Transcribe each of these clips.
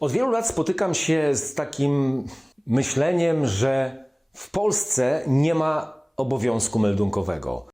Od wielu lat spotykam się z takim myśleniem, że w Polsce nie ma obowiązku meldunkowego.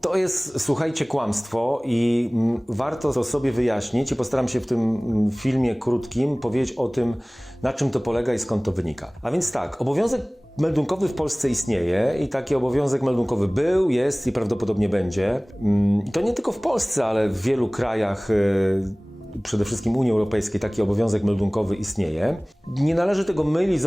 To jest, słuchajcie, kłamstwo i mm, warto to sobie wyjaśnić i postaram się w tym mm, filmie krótkim powiedzieć o tym, na czym to polega i skąd to wynika. A więc tak, obowiązek meldunkowy w Polsce istnieje i taki obowiązek meldunkowy był, jest i prawdopodobnie będzie. Mm, To nie tylko w Polsce, ale w wielu krajach y, przede wszystkim Unii Europejskiej taki obowiązek meldunkowy istnieje. Nie należy tego mylić z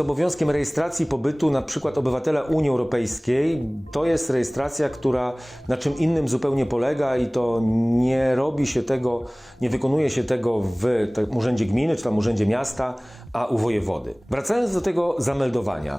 obowiązkiem rejestracji pobytu na przykład obywatela Unii Europejskiej. To jest rejestracja, która na czym innym zupełnie polega i to nie robi się tego, nie wykonuje się tego w tym urzędzie gminy czy tam urzędzie miasta, a u wojewody. Wracając do tego zameldowania.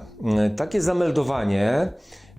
Takie zameldowanie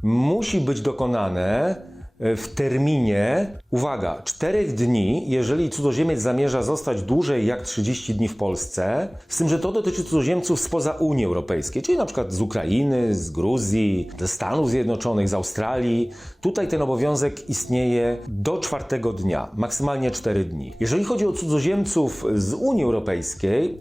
musi być dokonane w terminie, uwaga, 4 dni, jeżeli cudzoziemiec zamierza zostać dłużej jak 30 dni w Polsce, z tym, że to dotyczy cudzoziemców spoza Unii Europejskiej, czyli na przykład z Ukrainy, z Gruzji, ze Stanów Zjednoczonych, z Australii. Tutaj ten obowiązek istnieje do czwartego dnia, maksymalnie 4 dni. Jeżeli chodzi o cudzoziemców z Unii Europejskiej,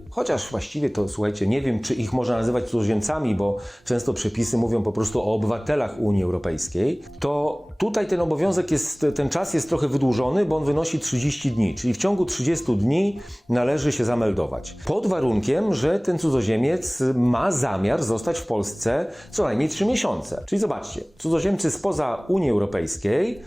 chociaż właściwie to słuchajcie, nie wiem, czy ich można nazywać cudzoziemcami, bo często przepisy mówią po prostu o obywatelach Unii Europejskiej, to tutaj ten obowiązek jest, ten czas jest trochę wydłużony, bo on wynosi 30 dni, czyli w ciągu 30 dni należy się zameldować. Pod warunkiem, że ten cudzoziemiec ma zamiar zostać w Polsce co najmniej 3 miesiące. Czyli zobaczcie, cudzoziemcy spoza Unii Europejskiej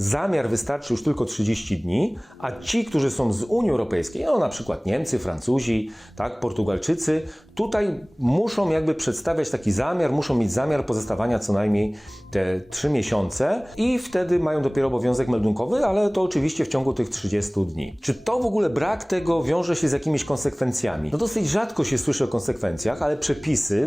Zamiar wystarczy już tylko 30 dni, a ci, którzy są z Unii Europejskiej, no na przykład Niemcy, Francuzi, tak, Portugalczycy, tutaj muszą jakby przedstawiać taki zamiar, muszą mieć zamiar pozostawania co najmniej te 3 miesiące i wtedy mają dopiero obowiązek meldunkowy, ale to oczywiście w ciągu tych 30 dni. Czy to w ogóle brak tego wiąże się z jakimiś konsekwencjami? No dosyć rzadko się słyszy o konsekwencjach, ale przepisy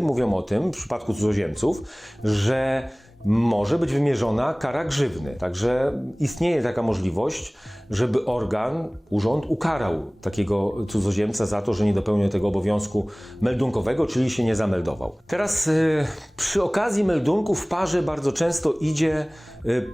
mówią o tym w przypadku cudzoziemców, że może być wymierzona kara grzywny. Także istnieje taka możliwość, żeby organ, urząd ukarał takiego cudzoziemca za to, że nie dopełnił tego obowiązku meldunkowego, czyli się nie zameldował. Teraz yy, przy okazji meldunku w parze bardzo często idzie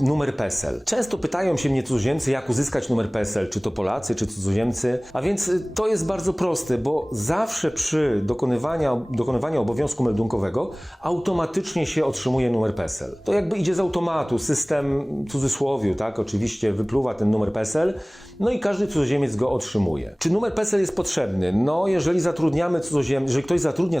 numer PESEL. Często pytają się mnie cudzoziemcy, jak uzyskać numer PESEL, czy to Polacy, czy cudzoziemcy. A więc yy, to jest bardzo proste, bo zawsze przy dokonywaniu, dokonywaniu obowiązku meldunkowego automatycznie się otrzymuje numer PESEL. To jakby idzie z automatu, system w cudzysłowiu, tak, oczywiście wypluwa ten numer PESEL, no i każdy cudzoziemiec go otrzymuje. Czy numer PESEL jest potrzebny? No, jeżeli zatrudniamy cudzoziem, jeżeli ktoś zatrudnia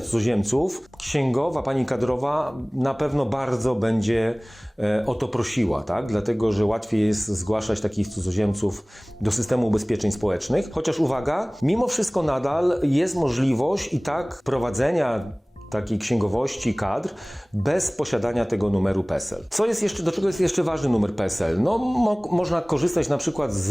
cudzoziemców, księgowa, pani kadrowa na pewno bardzo będzie e, o to prosiła, tak? Dlatego, że łatwiej jest zgłaszać takich cudzoziemców do systemu ubezpieczeń społecznych. Chociaż uwaga, mimo wszystko nadal jest możliwość i tak prowadzenia takiej księgowości kadr bez posiadania tego numeru PESEL. Co jest jeszcze, do czego jest jeszcze ważny numer PESEL? No, mo można korzystać na przykład z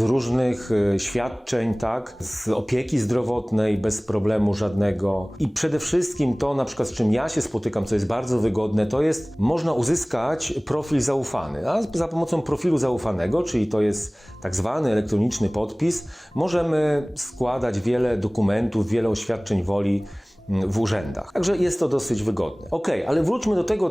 różnych y, świadczeń, tak, z opieki zdrowotnej bez problemu żadnego. I przede wszystkim to, na przykład z czym ja się spotykam, co jest bardzo wygodne, to jest można uzyskać profil zaufany. A za pomocą profilu zaufanego, czyli to jest tak zwany elektroniczny podpis, możemy składać wiele dokumentów, wiele oświadczeń woli w urzędach. Także jest to dosyć wygodne. Ok, ale wróćmy do tego,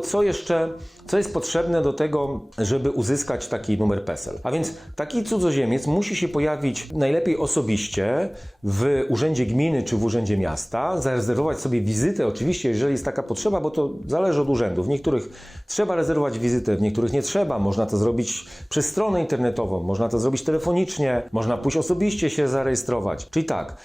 co jeszcze, co jest potrzebne do tego, żeby uzyskać taki numer PESEL. A więc taki cudzoziemiec musi się pojawić najlepiej osobiście w urzędzie gminy czy w urzędzie miasta, zarezerwować sobie wizytę, oczywiście, jeżeli jest taka potrzeba, bo to zależy od urzędów. W niektórych trzeba rezerwować wizytę, w niektórych nie trzeba. Można to zrobić przez stronę internetową, można to zrobić telefonicznie, można pójść osobiście się zarejestrować. Czyli tak,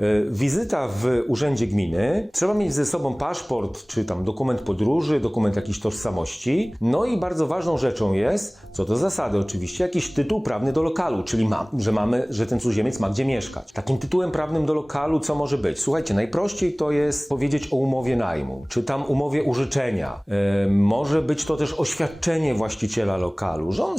y, wizyta w urzędzie gminy Trzeba mieć ze sobą paszport, czy tam dokument podróży, dokument jakiejś tożsamości. No i bardzo ważną rzeczą jest, co do zasady oczywiście, jakiś tytuł prawny do lokalu, czyli ma, że mamy, że ten cudzoziemiec ma gdzie mieszkać. Takim tytułem prawnym do lokalu co może być? Słuchajcie, najprościej to jest powiedzieć o umowie najmu, czy tam umowie użyczenia. Yy, może być to też oświadczenie właściciela lokalu, że on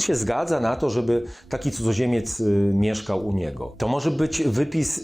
się zgadza na to, żeby taki cudzoziemiec yy, mieszkał u niego. To może być wypis yy,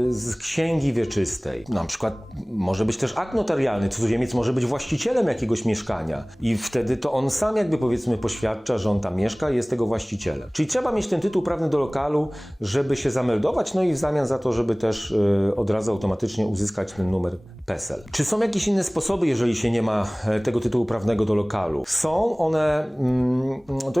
z księgi wieczystej, na przykład może Może być też akt notarialny. Cudzoziemiec może być właścicielem jakiegoś mieszkania i wtedy to on sam jakby powiedzmy poświadcza, że on tam mieszka i jest tego właścicielem. Czyli trzeba mieć ten tytuł prawny do lokalu, żeby się zameldować, no i w zamian za to, żeby też y, od razu automatycznie uzyskać ten numer PESEL. Czy są jakieś inne sposoby, jeżeli się nie ma e, tego tytułu prawnego do lokalu? Są one, mm, to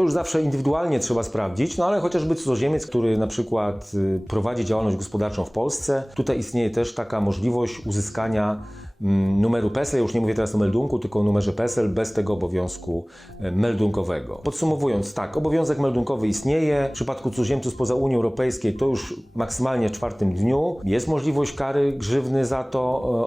już zawsze indywidualnie trzeba sprawdzić, no ale chociażby cudzoziemiec, który na przykład y, prowadzi działalność gospodarczą w Polsce, tutaj istnieje też taka możliwość uzyskania numeru PESEL, już nie mówię teraz o meldunku, tylko o numerze PESEL, bez tego obowiązku e, meldunkowego. Podsumowując, tak, obowiązek meldunkowy istnieje. W przypadku cudzoziemców spoza Unii Europejskiej to już maksymalnie w czwartym dniu. Jest możliwość kary grzywny za to e,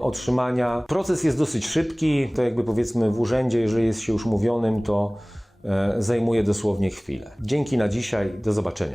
otrzymania. Proces jest dosyć szybki, to jakby powiedzmy w urzędzie, jeżeli jest się już umówionym, to e, zajmuje dosłownie chwilę. Dzięki na dzisiaj, do zobaczenia.